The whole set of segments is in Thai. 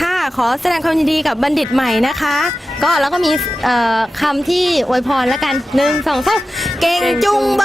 ค่ะ ขอแสดงความยินดีกับบัณฑิตใหม่นะคะ ก็แล้วก็มีเอ่อคำที่อวยพรแล้วกันหนึ่งสองสามเก่งจุงเบ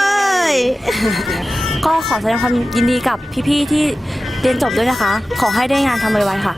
ย ก็ขอแสดงความยินดีกับพี่ๆที่เรียนจบด้วยนะคะ ขอให้ได้งานทำไวๆค่ะ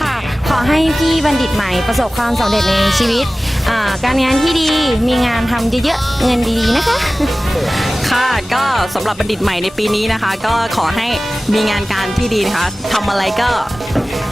ค่ะ ขอให้พี่บัณฑิตใหม่ประสบความสำเร็จในชีวิตอ่า การงานที่ดีมีงานทำเยอะๆเงินดีๆนะคะ ค่ะก็สำหรับบัณฑิตใหม่ในปีนี้นะคะ ก็ขอให้มีงานการที่ดีนะคะทำอะไรก็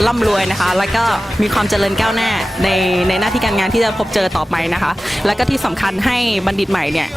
ร่ำรวยนะคะ แล้วก็มีความเจริญก้าวหน้าในในหน้าที่การงานที่จะพบเจอต่อไปนะคะ แล้วก็ที่สำคัญให้บัณฑิตใหม่เนี่ย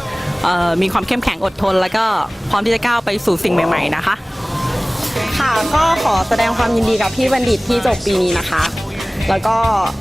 เอ่อมีความเข้มแข็งอดทน แล้วก็พร้อมที่จะก้าวไปสู่สิ่งใหม่ ๆนะคะ ค่ะก็ขอแสดงความยินดีกับพี่บัณฑิตที่จบปีนี้นะคะ แล้วก็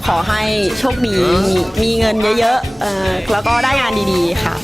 ขอให้โชคดีมีมีเงินเยอะๆเอ่อแล้วก็ได้งานดีๆค่ะ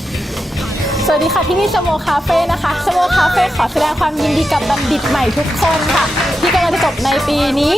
สวัสดีค่ะที่นี่สโมคาเฟ่นะคะสโมคาเฟ่ขอแสดงความยินดีกับบัณฑิตใหม่ทุกคนค่ะ ที่กำลังจะจบในปีนี้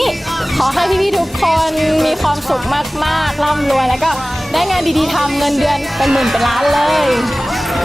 ขอให้พี่ๆทุกคนมีความสุขมากๆร่ำรวย แล้วก็ได้งานดีๆทำเงินเดือนเป็นหมื่นเป็นล้านเลย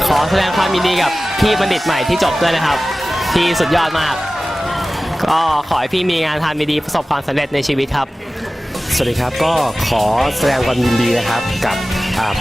ขอแสดงความยินดีกับพี่บัณฑิตใหม่ที่จบด้วยนะครับที่สุดยอดมาก ก็ขอให้พี่มีงานทำดีๆประสบความสำเร็จในชีวิตครับ สวัสดีครับก็ขอแสดงความยินดีนะครับกับ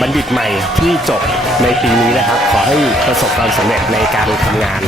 บัณฑิตใหม่ที่จบในปีนี้นะครับ ขอให้ประสบความสำเร็จในการทำงาน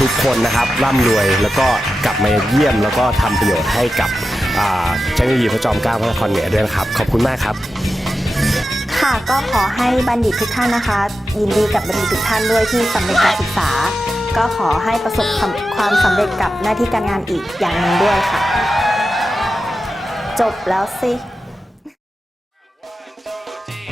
ทุกคนนะครับร่ำรวยแล้วก็กลับมาเยี่ยมแล้วก็ทำประโยชน์ให้กับอ่าเทคโนโลยีพระจอมเกล้าพระนครเหนือด้วยนะครับ ขอบคุณมากครับ ค่ะก็ขอให้บัณฑิตทุกท่านนะคะ ยินดีกับบัณฑิตทุกท่านด้วยที่สำเร็จการศึกษา ก็ขอให้ประสบความสำเร็จกับหน้าที่การงานอีกอย่างหนึ่งด้วยค่ะ จบแล้วสิ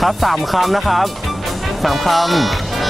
ครับสามคำนะครับสามค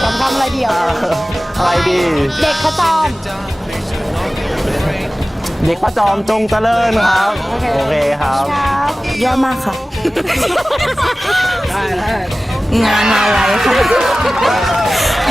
สำคัญอะไรเดียวำอะไรดี เด็กขจรเด็กประจอมจงเจริญครับ โอเคครับยอดมากค่ะ งานมาไว้ค่ะ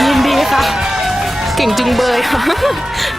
ยินดีค่ะ เก่งจึงเบยค่ะ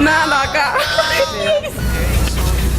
น่ารักอะ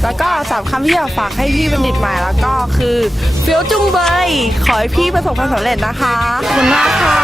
แล้วก็สามคำที่อยากฝากให้พี่บัณฑิตใหม่แล้วก็คือเฟี้ยวจุงเบย ขอให้พี่ประสบความสำเร็จนะคะ ขอบคุณมากค่ะ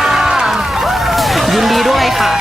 ยินดีด้วยค่ะ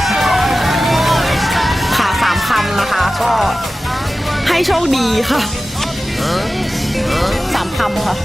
ค่ะสามคำนะคะ ก็ให้โชคดีค่ะสามคำค่ะ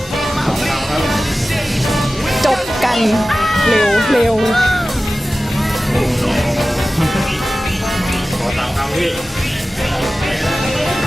จบกันเร็วเร็ว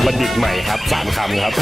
บัณฑิตใหม่ครับสามคำครับ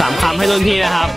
สามคำให้รุ่นพี่นะครับ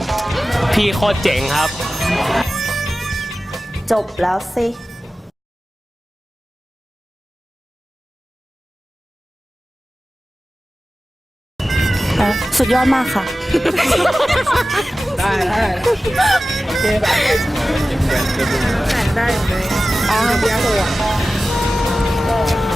พี่โคตรเจ๋งครับ จบแล้วสิสุดยอดมากค่ะ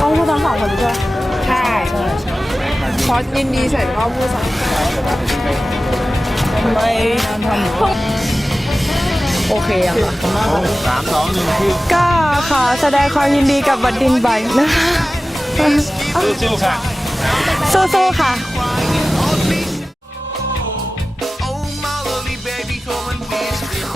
ต้องพูดทั้งสองคนด้วยใช่พอยินดีเสร็จก็พูดสามไม่โอเคอะค่ะสามสองหนึ่งคือก็ขอแสดงความยินดีกับบัดดินใบนะคะสู้ๆค่ะสู้ๆค่ะ